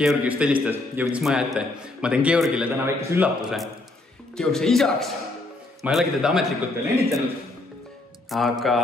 Georg just helistas, jõudis maja ette. ma teen Georgile täna väikese üllatuse. Georg sai isaks. ma ei olegi teda ametlikult veel õnnitlenud. aga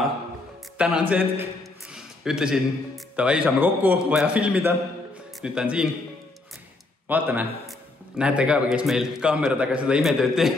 täna on see hetk. ütlesin, davai, saame kokku, vaja filmida. nüüd ta on siin. vaatame, näete ka, kes meil kaamera taga seda imetööd teeb.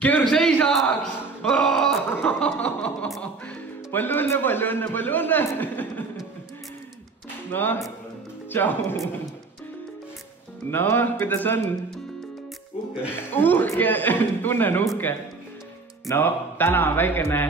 Georg sai isaks. palju õnne, palju õnne, palju õnne. noh, tšau. noh, kuidas on? uhke. uhke, tunnen uhke. no täna on väikene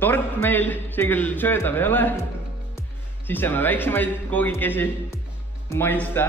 tort meil, see küll söödav ei ole. siis saame väiksemaid koogikesi maitsta.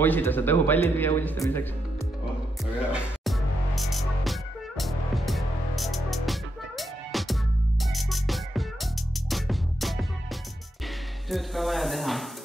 poisid lasevad õhupallid viia uudistamiseks. oh, väga hea. tööd ka vaja teha.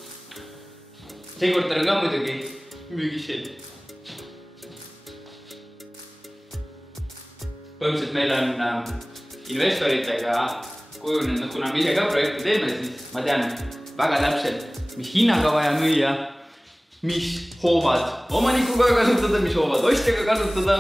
See korter on ka muidugi müügis siin. põhimõtteliselt meil on äh, investoritega kujunenud, kuna me ise ka projekte teeme, siis ma tean väga täpselt, mis hinnaga vaja müüa, mis hoovad omanikuga kasutada, mis hoovad ostjaga kasutada.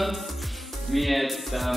nii et äh,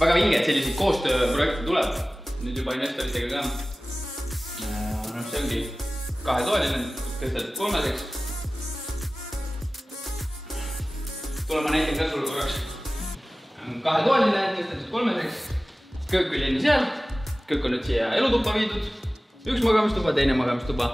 väga vinge, et selliseid koostööprojekte tuleb nüüd juba investoritega ka noh, see ongi kahetoaline, tõstad kolmeseks. tule ma näitan ka sulle korraks. kahetoaline, tõstad siis kolmeseks. köök oli enne seal, köök on nüüd siia elutuppa viidud. üks magamistuba, teine magamistuba.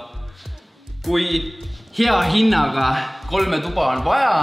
kui hea hinnaga kolme tuba on vaja,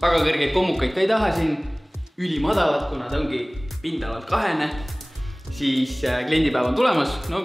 väga kõrgeid kommukaid ka ei taha siin, ülimadalat, kuna ta ongi pindalalt kahene, siis äh, kliendipäev on tulemas, no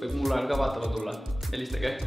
võib mul ajal ka vaatama tulla, helistage.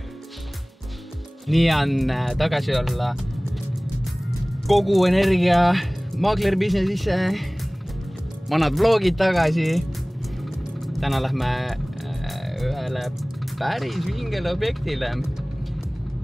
nii on äh, tagasi olla kogu energia maakler business'isse, vanad vlogid tagasi. täna lähme äh, ühele päris vingele objektile.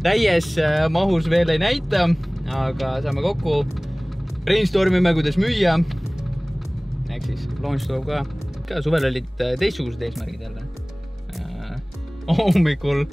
täies äh, mahus veel ei näita, aga saame kokku, brainstorm ime, kuidas müüa. ehk siis launch tuleb ka, ka suvel olid teistsugused eesmärgid jälle hommikul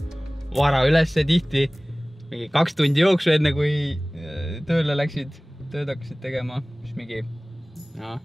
vara ülesse tihti, mingi kaks tundi jooksu, enne kui äh, tööle läksid, tööd hakkasid tegema, siis mingi noh,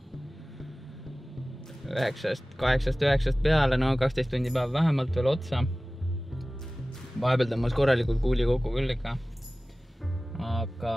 üheksast, kaheksast, üheksast peale, no kaksteist tundi päev vähemalt veel otsa. vahepeal tõmbas korralikult kuuli kokku küll ikka. aga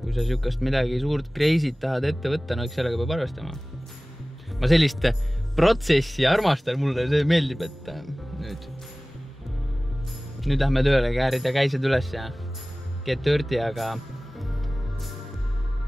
kui sa siukest midagi suurt crazy't tahad ette võtta, no eks sellega peab arvestama. ma sellist protsessi armastan, mulle see meeldib, et äh, nüüd, nüüd lähme tööle, käärida käised üles ja get dirty, aga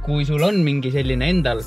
kui sul on mingi selline endal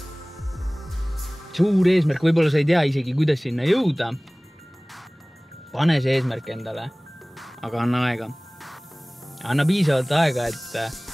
suur eesmärk, võib-olla sa ei tea isegi, kuidas sinna jõuda. pane see eesmärk endale, aga anna aega. anna piisavalt aega, et äh,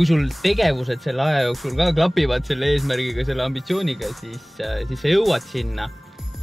kui sul tegevused selle aja jooksul ka klapivad selle eesmärgiga, selle ambitsiooniga, siis, siis sa jõuad sinna.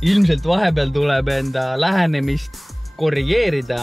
ilmselt vahepeal tuleb enda lähenemist korrigeerida,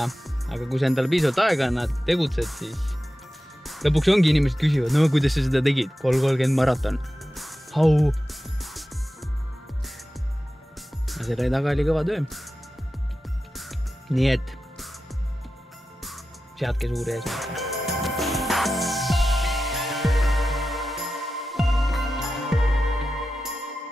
aga kui sa endale piisavalt aega annad, tegutsed, siis lõpuks ongi inimesed küsivad, no kuidas sa seda tegid, kolm kolmkümmend maraton. How? ja selle taga oli kõva töö. nii et seadke suuri eesmärke.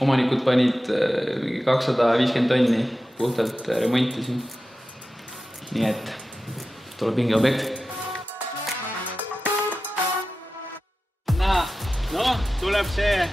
Omanikud panid äh, mingi kakssada viiskümmend tonni puhtalt äh, remonti siin. nii et tuleb vinge objekt. noh, tuleb see,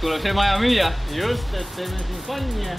tuleb see maja müüa. just, et teeme siin fanni ja.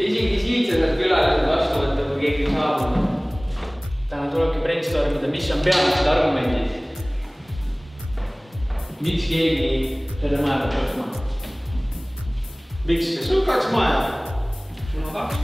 isegi siit sa saad kui keegi on saabunud. täna tulebki brainstorm ida, mis on peamised argumendid. miks keegi selle maja peab ostma? miks, sul on kaks maja. sul on kaks.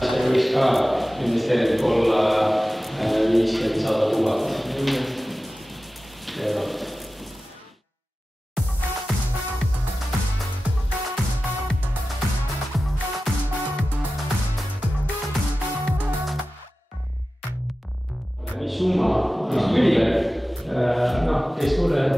see võiks ka investeering olla mis summa, mis tuli, noh, kes tuleb,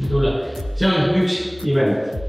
ei tule. see on üks event.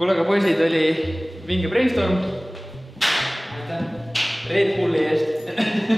kuule, aga poisid, oli vinge brainstorm. aitäh Red Bulli eest.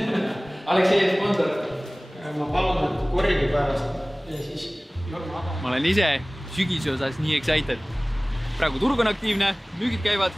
Aleksei sponsor. ma palun, et korgi pärast ja siis Jorma Adam. ma olen ise sügise osas nii excited. praegu turg on aktiivne, müügid käivad.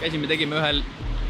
käisime, tegime ühel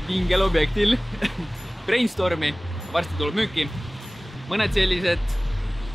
vingel objektil brainstormi, varsti tuleb müüki. mõned sellised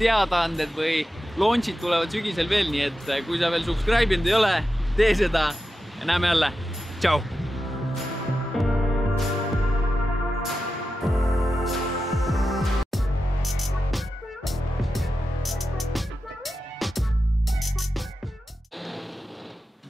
teadaanded või launch'id tulevad sügisel veel, nii et kui sa veel subscribe inud ei ole, tee seda ja näeme jälle. tšau.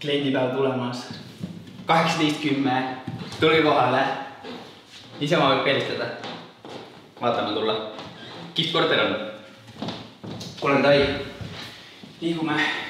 kliendipäev tulemas, kaheksateist kümme, tulge kohale. niisama võib ka helistada. vaatame tulla. kihvt korter on. olen Tai. liigume. midagi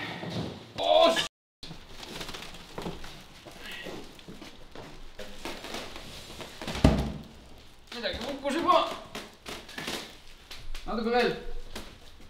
Hadi Güvel.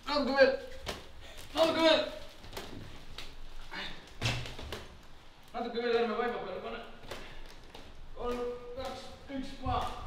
Hadi Güvel. Hadi Güvel. Hadi Güvel erme vaipa päälle, pane. Kolm, kaks, üks, maa.